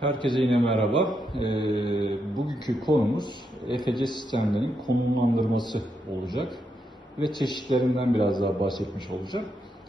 Herkese yine merhaba. Ee, bugünkü konumuz EFC sistemlerinin konumlandırması olacak ve çeşitlerinden biraz daha bahsetmiş olacak.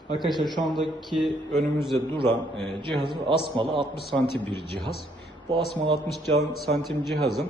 Arkadaşlar şu andaki önümüzde duran e, cihazın asmalı 60 santim bir cihaz. Bu asmalı 60 ca- santim cihazın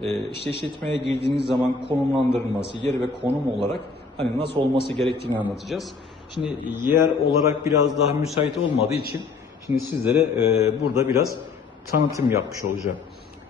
e, işte işletmeye girdiğiniz zaman konumlandırılması, yer ve konum olarak hani nasıl olması gerektiğini anlatacağız. Şimdi yer olarak biraz daha müsait olmadığı için şimdi sizlere e, burada biraz tanıtım yapmış olacağım.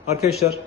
Arkadaşlar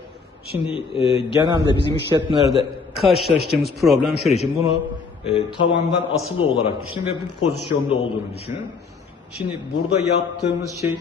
şimdi e, genelde bizim işletmelerde karşılaştığımız problem şöyle için bunu e, tavandan asılı olarak düşünün ve bu pozisyonda olduğunu düşünün. Şimdi burada yaptığımız şey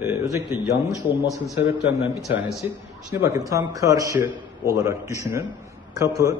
e, özellikle yanlış olmasının sebeplerinden bir tanesi. Şimdi bakın tam karşı olarak düşünün. Kapı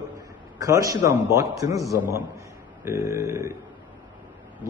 karşıdan baktığınız zaman e,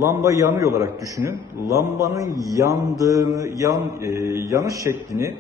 lamba yanıyor olarak düşünün. Lambanın yandığını, yan, e, yanış şeklini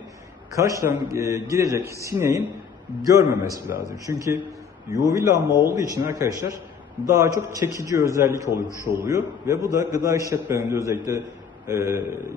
karşıdan e, girecek sineğin görmemesi lazım. Çünkü UV lamba olduğu için arkadaşlar daha çok çekici özellik olmuş oluyor ve bu da gıda işletmelerinde özellikle e,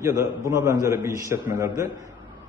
ya da buna benzer bir işletmelerde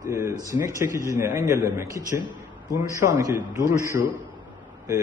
e, sinek çekiciliğini engellemek için bunun şu anki duruşu e,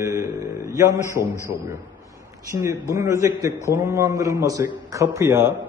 yanlış olmuş oluyor. Şimdi bunun özellikle konumlandırılması kapıya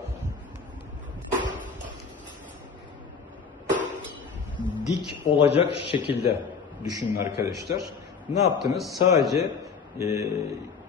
dik olacak şekilde düşünün arkadaşlar. Ne yaptınız? Sadece e,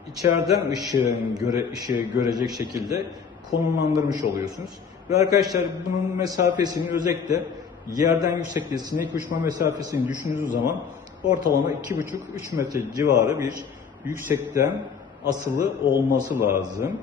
içeriden ışığın göre ışığı görecek şekilde konumlandırmış oluyorsunuz. Ve arkadaşlar bunun mesafesini özellikle yerden yüksekliği sinek uçma mesafesini düşündüğünüz zaman ortalama 2,5-3 metre civarı bir yüksekten asılı olması lazım.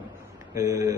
Ee,